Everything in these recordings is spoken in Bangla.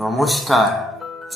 নমস্কার।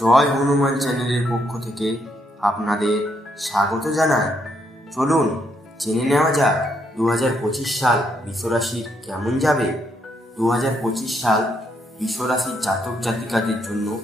জয় হনুমান চ্যানেলের পক্ষ থেকে আপনাদের স্বাগত জানাই। চলুন জেনে নেওয়া যাক দু হাজার পঁচিশ সাল বিশ্বরাশির কেমন যাবে। দু হাজার পঁচিশ সাল বিশ্বরাশির জাতক জাতিকাদের জন্য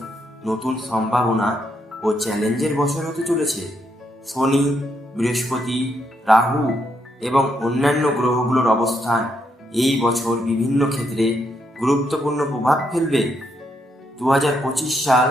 নতুন সম্ভাবনা ও চ্যালেঞ্জের বছর হতে চলেছে। শনি, বৃহস্পতি, রাহু এবং অন্যান্য গ্রহগুলোর অবস্থান এই বছর বিভিন্ন ক্ষেত্রে গুরুত্বপূর্ণ প্রভাব ফেলবে। দু হাজার পঁচিশ সাল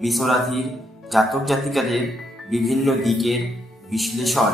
বিশ্বরাশির জাতক জাতিকাদের বিভিন্ন দিকের বিশ্লেষণ,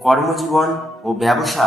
কর্মজীবন ও ব্যবসা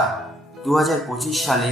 দু হাজার পঁচিশ সালে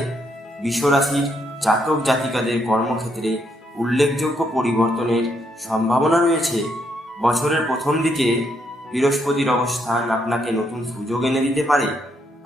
বিশ্বরাশির জাতক জাতিকাদের কর্মক্ষেত্রে উল্লেখযোগ্য পরিবর্তনের সম্ভাবনা রয়েছে। বছরের প্রথম দিকে বৃহস্পতির অবস্থান আপনাকে নতুন সুযোগ এনে দিতে পারে।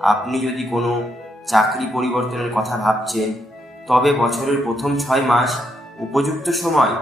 আপনি যদি কোনো চাকরি পরিবর্তনের কথা ভাবছেন, তবে বছরের প্রথম ছয় মাস উপযুক্ত সময়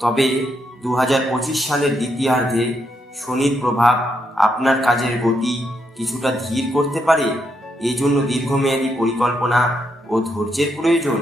তবে দু হাজার পঁচিশ সালের দ্বিতীয়ার্ধে শনির প্রভাব আপনার কাজের গতি কিছুটা ধীর করতে পারে? এই জন্য দীর্ঘমেয়াদী পরিকল্পনা ও ধৈর্যের প্রয়োজন।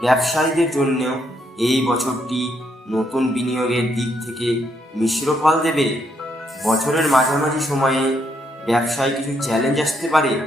ব্যবসায়ীদের জন্য এই বছরটি নতুন বিনিয়োগের দিক থেকে মিশ্র ফল দেবে। বছরের মাঝামাঝি সময়ে ব্যবসায় কিছু চ্যালেঞ্জ আসতে পারে।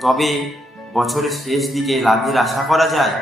তবে বছরের শেষ দিকে লাভের আশা করা যায়।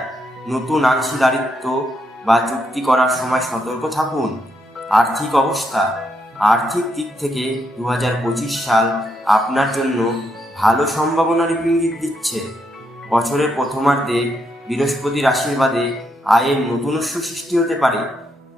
নতুন অংশীদারিত্ব বা চুক্তি করার সময় সতর্ক থাকুন। আর্থিক অবস্থা। আর্থিক দিক থেকে দু হাজার পঁচিশ সাল আপনার জন্য ভালো সম্ভাবনার ইঙ্গিত দিচ্ছে। বছরের প্রথমার্ধে বৃহস্পতির আশীর্বাদে আয়ের নতুনস্ব সৃষ্টি হতে পারে।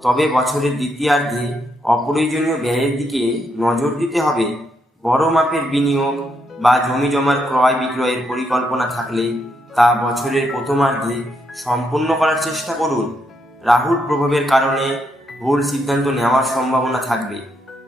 তবে বছরের দ্বিতীয়ার্ধে অপ্রয়োজনীয় ব্যয়ের দিকে নজর দিতে হবে। বড় মাপের বিনিয়োগ বা জমি জমার ক্রয় বিক্রয়ের পরিকল্পনা থাকলে তা বছরের প্রথমার্ধে সম্পূর্ণ করার চেষ্টা করুন। রাহুর প্রভাবের কারণে ভুল সিদ্ধান্ত নেওয়ার সম্ভাবনা থাকবে।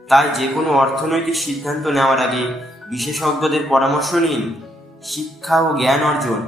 তাই যে কোনো অর্থনৈতিক সিদ্ধান্ত নেওয়ার আগে বিশেষজ্ঞদের পরামর্শ নিন। শিক্ষা ও জ্ঞান অর্জন।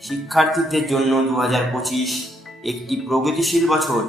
শিক্ষার্থীদের জন্য দু পঁচিশ একটি প্রগতিশীল বছর।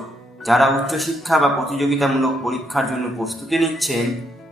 যারা উচ্চশিক্ষা বা প্রতিযোগিতামূলক পরীক্ষার জন্য প্রস্তুতি নিচ্ছেন,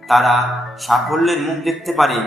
তারা সাফল্যের মুখ দেখতে পারেন।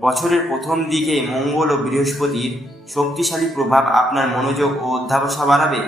বছরের প্রথম দিকে মঙ্গল ও বৃহস্পতির শক্তিশালী প্রভাব আপনার মনোযোগ ও অধ্যাবসা বাড়াবে।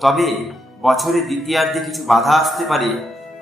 তবে বছরের দ্বিতীয়ার্ধে কিছু বাধা আসতে পারে,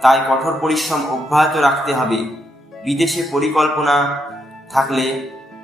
তাই কঠোর পরিশ্রম অব্যাহত রাখতে হবে। বিদেশে পরিকল্পনা থাকলে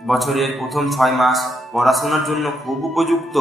বছরের প্রথম ছয় মাস পড়াশোনার জন্য খুব উপযুক্ত।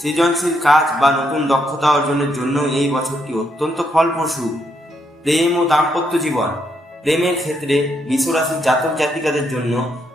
সৃজনশীল কাজ বা নতুন দক্ষতা অর্জনের জন্য এই বছরটি অত্যন্ত ফলপ্রসূ। প্রেম ও দাম্পত্য জীবন। প্রেমের ক্ষেত্রে বিশ্বরাশির জাতক জাতিকাদের জন্য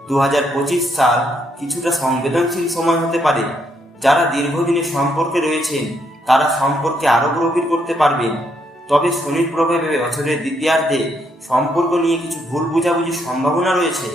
দু হাজার পঁচিশ সাল কিছুটা সংবেদনশীল সময় হতে পারে, যারা দীর্ঘদিনের সম্পর্কে রয়েছেন। তারা সম্পর্কে আরও গভীর করতে পারবেন তবে শনির প্রভাবে বছরের দ্বিতীয়ার্ধে সম্পর্ক নিয়ে কিছু ভুল বোঝাবুঝির সম্ভাবনা রয়েছে।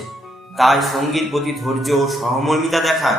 তাই সঙ্গীর প্রতি ধৈর্য ও সহমর্মিতা দেখান।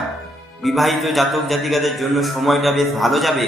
বিবাহিত জাতক জাতিকাদের জন্য সময়টা বেশ ভালো যাবে।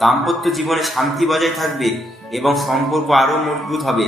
দাম্পত্য জীবনে শান্তি বজায় থাকবে এবং সম্পর্ক আরও মজবুত হবে।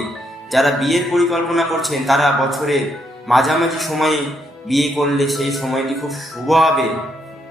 যারা বিয়ের পরিকল্পনা করছেন, তারা বছরের মাঝামাঝি সময়ে বিয়ে করলে সেই সময়টি খুব শুভ হবে।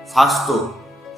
স্বাস্থ্য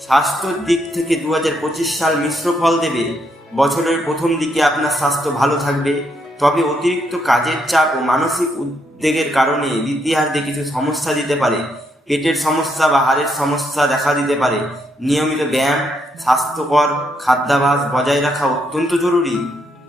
স্বাস্থ্যর দিক থেকে দু হাজার পঁচিশ সাল মিশ্র ফল দেবে। বছরের প্রথম দিকে আপনার স্বাস্থ্য ভালো থাকবে। তবে অতিরিক্ত কাজের চাপ ও মানসিক উদ্বেগের কারণে দ্বিতীয়ার্ধে কিছু সমস্যা দিতে পারে। পেটের সমস্যা বা হাড়ের সমস্যা দেখা দিতে পারে। নিয়মিত ব্যায়াম, স্বাস্থ্যকর খাদ্যাভ্যাস বজায় রাখা অত্যন্ত জরুরি।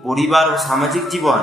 পরিবার ও সামাজিক জীবন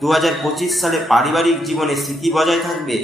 দু হাজার পঁচিশ সালে পারিবারিক জীবনে স্মৃতি বজায় থাকবে।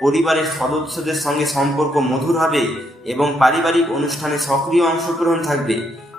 পরিবারের সদস্যদের সঙ্গে সম্পর্ক মধুর হবে এবং পারিবারিক অনুষ্ঠানে সক্রিয় অংশগ্রহণ থাকবে।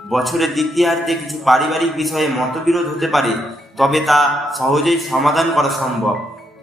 বছরের দ্বিতীয়ার্ধে কিছু পারিবারিক বিষয়ে মতবিরোধ হতে পারে, তবে তা সহজেই সমাধান করা সম্ভব।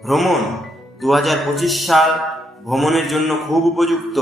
ভ্রমণ দু হাজার পঁচিশ সাল ভ্রমণের জন্য খুব উপযুক্ত।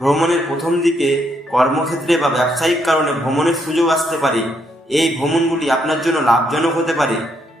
ভ্রমণের প্রথম দিকে কর্মক্ষেত্রে বা ব্যবসায়িক কারণে ভ্রমণের সুযোগ আসতে পারে। এই ভ্রমণগুলি আপনার জন্য লাভজনক হতে পারে।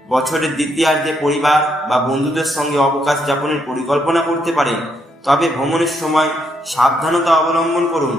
বছরের দ্বিতীয়ার্ধে পরিবার বা বন্ধুদের সঙ্গে অবকাশ যাপনের পরিকল্পনা করতে পারেন তবে ভ্রমণের সময় সাবধানতা অবলম্বন করুন।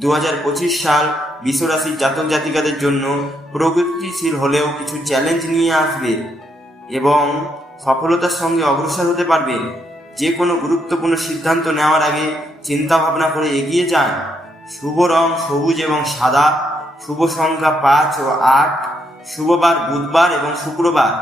দু হাজার পঁচিশ সাল বিশ্বরাশির জাতক জাতিকাদের জন্য প্রগতিশীল হলেও কিছু চ্যালেঞ্জ নিয়ে আসবে এবং সফলতার সঙ্গে অগ্রসর হতে পারবেন যে কোনো গুরুত্বপূর্ণ সিদ্ধান্ত নেওয়ার আগে চিন্তা ভাবনা করে এগিয়ে যান। শুভ রং সবুজ এবং সাদা, শুভ সংখ্যা পাঁচ ও আট শুভবার বুধবার এবং শুক্রবার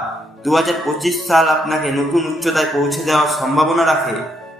দু হাজার পঁচিশ সাল আপনাকে নতুন উচ্চতায় পৌঁছে দেওয়ার সম্ভাবনা রাখে।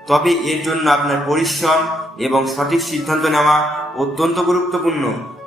তবে এর জন্য আপনার পরিশ্রম এবং সঠিক সিদ্ধান্ত নেওয়া অত্যন্ত গুরুত্বপূর্ণ।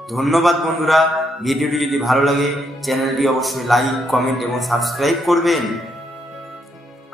ধন্যবাদ বন্ধুরা। ভিডিওটি যদি ভালো লাগে, চ্যানেলটি অবশ্যই লাইক, কমেন্ট এবং সাবস্ক্রাইব করবেন।